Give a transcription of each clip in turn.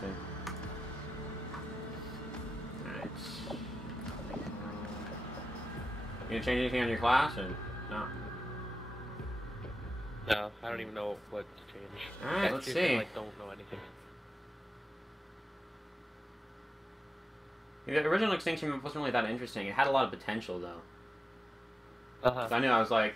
See. Alright. You gonna change anything on your class or no? No, I don't even know what to change. Alright, let's see. like, don't know anything. The original Extinction wasn't really that interesting. It had a lot of potential though. Uh-huh. So I knew I was like,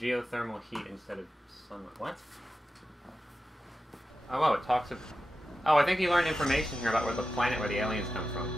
geothermal heat instead of sunlight. What? Oh, wow, it talks of. Oh, I think you learned information here about where the planet where the aliens come from.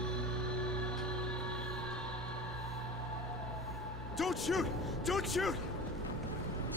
Don't shoot! Don't shoot!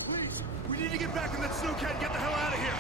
Please, we need to get back in that snowcat and get the hell out of here!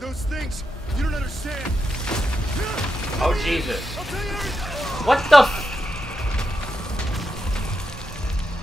Those things, you don't understand! Oh Jesus! I'll tell you everything! What the? F-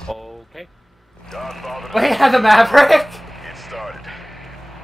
Okay. Godfather, Wait, had the Maverick? get started.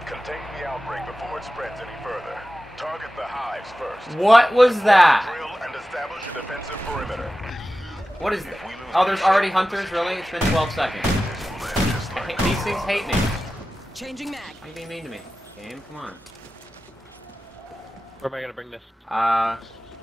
Contain the outbreak before it spreads any further. Target the hives first. What was that? Drill and establish a defensive perimeter. What is that? Oh, there's already hunters. Really? It's been 12 seconds. This will end just I like hate- These things hate me. Changing mag. Why are you being mean to me? Game, come on. Where am I gonna bring this? Uh,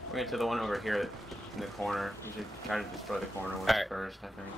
we're going to to the one over here in the corner. You should try to destroy the corner ones Alright. first, I think.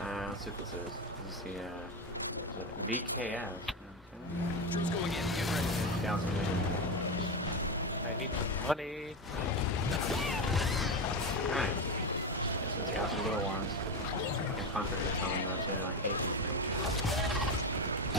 Uh, let's see what this is. This is the, uh, VKS. Okay. Going in, get ready. Down some later. I need some money. Alright. So it's got some little ones. And Hunter is telling them too. I hate these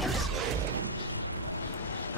things.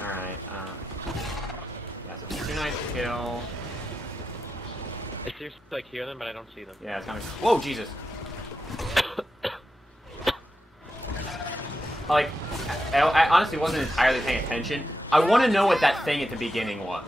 Alright, um. Yeah, so two nights kill. I seriously like hear them, but I don't see them. Yeah, it's kind of. Whoa, Jesus! Like, I, I honestly wasn't entirely paying attention. I want to know what that thing at the beginning was.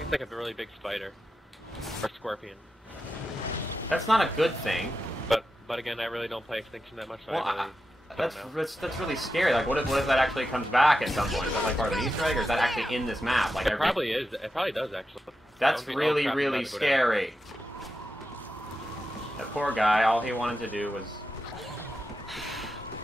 It's like a really big spider. Or scorpion. That's not a good thing. But but again, I really don't play Extinction that much, so Well, I really I, that's, that's that's really scary. Like, what if what if that actually comes back at some point? Is that like part of an Easter egg, or is that actually in this map? Like, It every, probably is. It probably does actually. that's I'll be- I'll really really down to go down. scary. That poor guy. All he wanted to do was.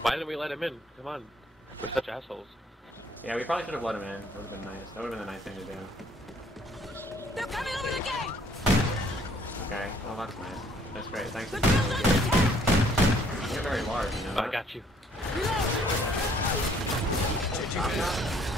Why didn't we let him in? Come on. We're such assholes. Yeah, we probably should have let him in. That would have been nice. That would have been the nice thing to do. They're coming over the gate! Okay. Well, that's nice. That's great. Thanks. The for drill's under! You're very large, you know. I got you.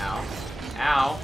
Ow. Ow.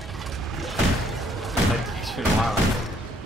Like, takes you a while.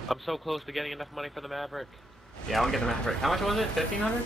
I'm so close to getting enough money for the Maverick. Yeah, I want to get the Maverick. How much was it? 1500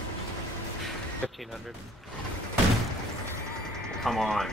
Fifteen hundred. Come on.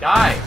Die! Thank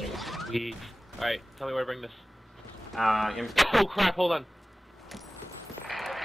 you. Okay. We. All right. Tell me where to bring this. Uh, you Oh crap! Hold on.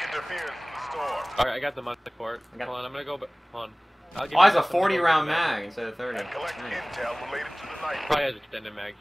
Interference in. All right, I got the money for it. I got- Hold on, I'm gonna go. But hold on. I'll give Oh, it's a 40 round mag instead of 30. And collect Nice. intel related to the night. Probably has extended mags.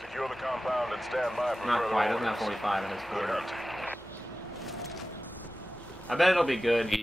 Secure the compound and stand by for Not further quite, it doesn't have 45, it has Good 40. I bet it'll be good.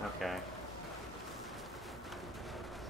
Sweet. Okay.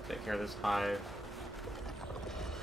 Take care of this hive.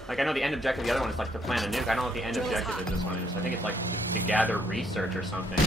Like, I know the end objective of the other one is like to plant a nuke. I don't know what the end objective of this one is. I think it's like to, to gather research or something.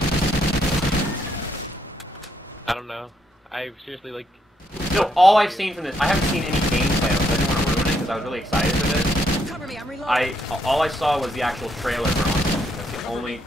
I don't know. I seriously like. No, all I've seen from this, I haven't seen any gameplay of. I didn't want to ruin it because I was really excited for this. Cover me, I'm reloading. I all I saw was the actual trailer for Onslaught. That's the only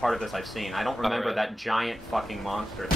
part of this I've seen. I don't remember really? that giant fucking monster.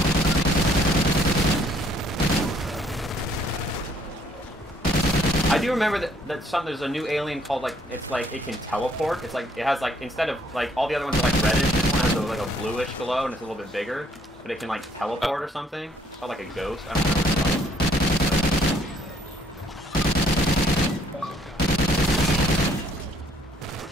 I do remember that, that some there's a new alien called like it's like it can teleport. It's like it has like instead of like all the other ones are like reddish, this one has a, like a bluish glow and it's a little bit bigger, but it can like teleport or something. It's called like a ghost. I don't know.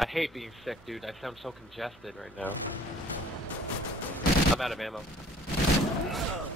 I hate being sick, dude. I sound so congested right now. I'm out of ammo.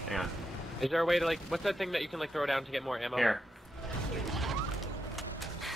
Hang on. Is there a way to like? What's that thing that you can like throw down to get more ammo? Here.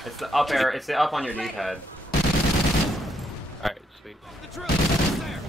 It's the up arrow. It's the up on your D-pad. All right, sweet. The drill is there.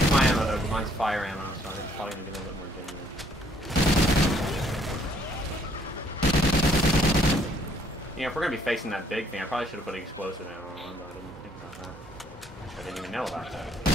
Use my ammo though, 'cause mine's fire ammo, so it's probably gonna be a little bit more genuine. know, if we're gonna be facing that big thing, I probably should have put explosive ammo on, but I didn't think about that. I didn't even know about that.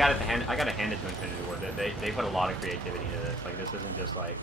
Got it to hand. I got to hand it to Infinity Ward. They, they they put a lot of creativity into this. Like this isn't just like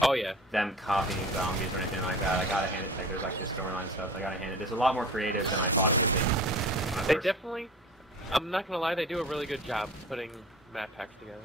Oh yeah. them copying zombies or anything like that. I gotta hand it. Like there's like this storyline stuff. I gotta hand it. It's a lot more creative than I thought it would be. They definitely. I'm not gonna lie, they do a really good job putting map packs together.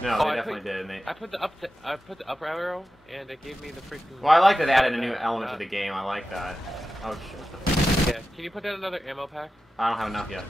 no, Oh, they I definitely put- did. And they, I put the up. I put the up arrow, and it gave me the freaking. well, I like that they added a new Uh, element to uh, the game. I like that. Oh shit! Yeah. Can you put down another ammo pack? I don't have enough yet.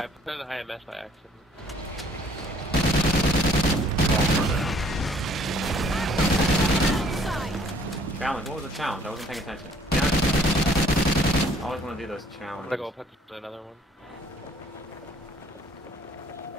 I put in an IMS by accident. Challenge. What was the challenge? I wasn't paying attention. I always want to do those challenges. I'm gonna go put another one.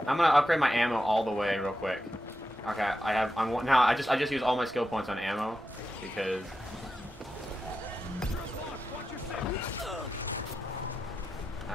I'm gonna upgrade my ammo all the way real quick. Okay, I have. I'm now. I just I just use all my skill points on ammo because.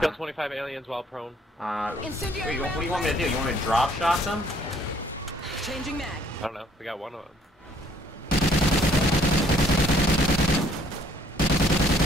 Kill Uh, 25 aliens while prone. uh, what, do Incendiary you, what do you want me to do? You want me to drop shot them? Changing mag. I don't know. We got one of them.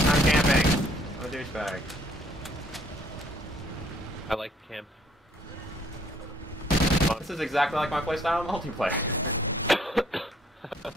I'm camping. I'm a douchebag. I like camp. This is exactly like my playstyle in multiplayer.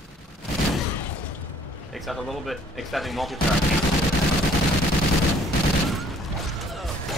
Except a little bit, except in multiplayer. I can't.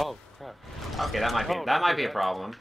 oh crap. Okay, that might be Oh, that might be a problem.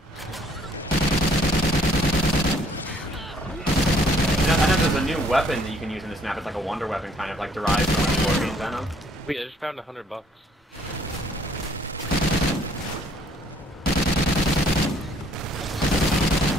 I know there's a new weapon that you can use in this map. It's like a wonder weapon, kind of like derived from scorpion venom. Wait, I just found a hundred bucks.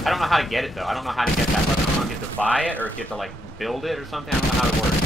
I don't know how to get it though. I don't know how to get that weapon. I don't know if you have to buy it or if you have to like build it or something. I don't know how it works.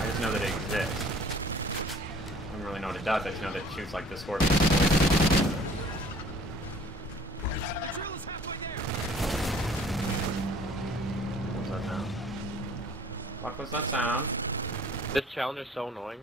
I just know that it exists. I don't really know what it does. I just know that it shoots like the scorpion. What's that sound? What was that sound? This challenge is so annoying.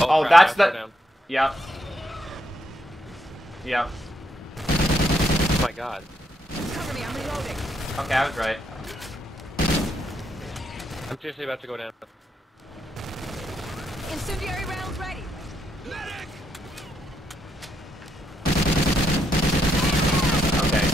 Oh, crap, that's the- Down. Yep. Yep. Oh my god. Cover me, I'm reloading. Okay, I was right. I'm seriously about to go down. Incendiary rounds ready. Medic! Okay.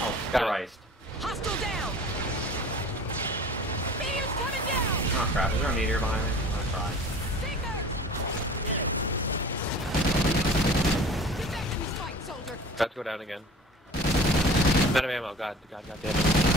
Oh, Got it. Christ. Hostile down. Oh, crap. Is there a meteor behind me? I'm gonna soldier. About to go down again. I'm out of ammo. God, God, God damn it.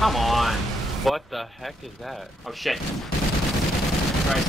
Come on. What the heck is that? Oh, shit. Christ.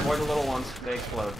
Avoid the little ones. They explode.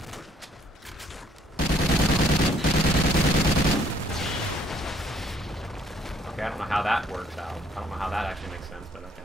Okay, I don't know how that works out. I don't know how that actually makes sense, but okay.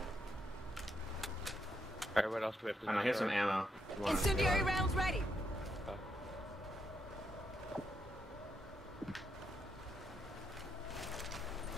Alright, what else do we have to I don't know, here's some ammo. if you wanna- Incendiary rounds ready.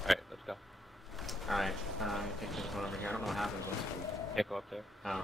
Alright, let's go. Alright, uh, let me take this one over here. I don't know what happens once we... Can't go up there. Oh.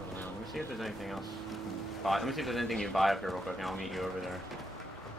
Oh, no. Let me see if there's anything else you can buy. Let me see if there's anything you can buy up here real quick, and I'll meet you over there.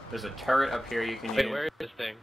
There's a turret up here you can Wait, use. where is this thing?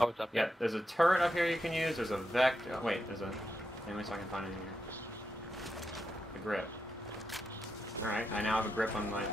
Oh, it's up Yeah, there. there's a turret up here you can use. There's a vector. Oh, wait, there's a. Let me see if I can find anything here. The grip. All right, I now have a grip on my.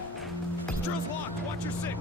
Drill's locked. Watch your six.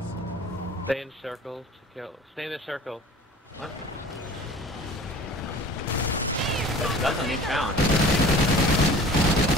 Stay in circle to kill. Stay in the circle. What? That's, that's a new challenge.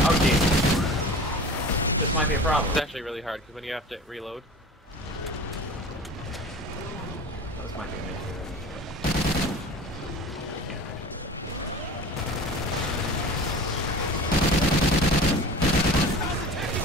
Oh, jeez. This might be a problem. It's actually really hard because when you have to reload. This might be an issue. then. I can't actually.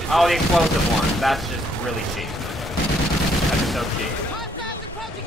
Oh, the explosive one. That's just really cheap. That's just so cheap.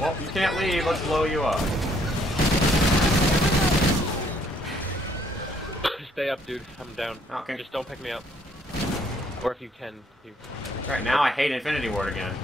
Well, you can't leave. Let's blow you up. stay up, dude. I'm down. Okay. Just don't pick me up. Or if you can, you. Right now, I hate Infinity Ward again.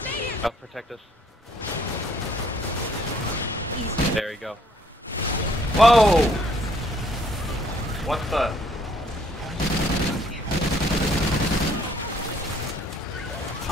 Stay protect us. Easy. There you go. Whoa! What the?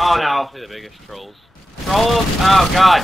Oh no. Honestly, the biggest trolls. Trolls! Oh god.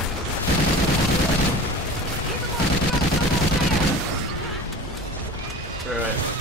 Screw it.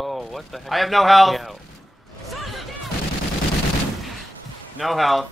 Oh, what the heck? I have no health. No health.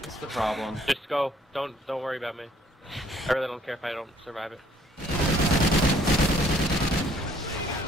What's the problem? Just go. Don't don't worry about me. I really don't care if I don't survive it.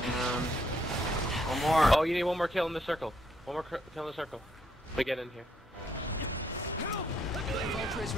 Um, one more. Oh, you need one more kill in the circle. One more kill in the circle. We get in here.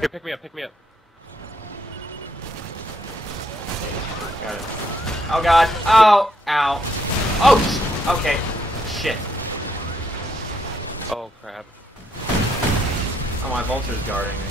Here, pick me up. Pick me up. Got it. Oh god. Oh, ow. Oh, okay. Shit. Oh crap. Oh, my vulture's guarding me.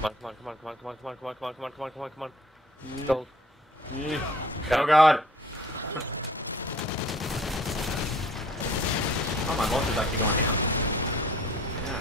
Come on, come on, come on, come on, come on, come on, come on, come on, come on, come on, come on, come on. Gold. Oh god. Oh, my vulture's actually going ham. Yeah.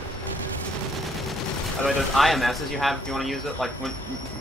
By the way, those IMSs you have, if you want to use it, like, when,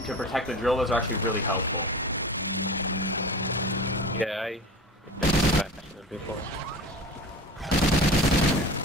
to protect the drill, those are actually really helpful. Yeah, I. I've been faster than before.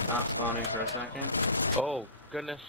Stop spawning for a second. Oh goodness.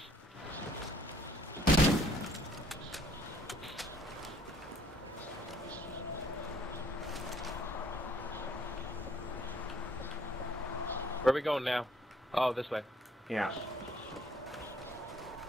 Where are we going now? Oh, this way. Yeah.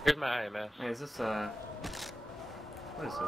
Here's my IMS. Hey, is this, uh... What is this?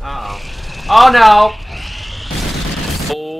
Uh-oh. Oh, no!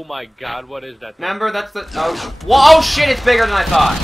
Oh my god, what is that? thing? Remember, that's the... Oh, sh- oh, shit, it's bigger than I thought!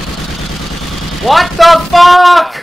What the fuck?!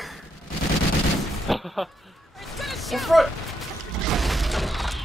It's gonna shoot. What?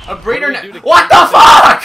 A breeder What What the fuck?!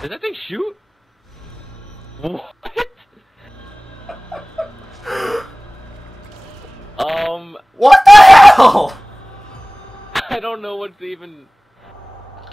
Does that thing shoot? What? um, What the hell?! I don't know what's even.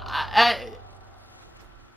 I, I-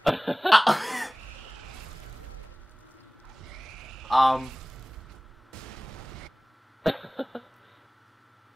um...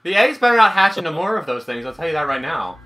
The eggs better not hatch into more of those things, I'll tell you that right now.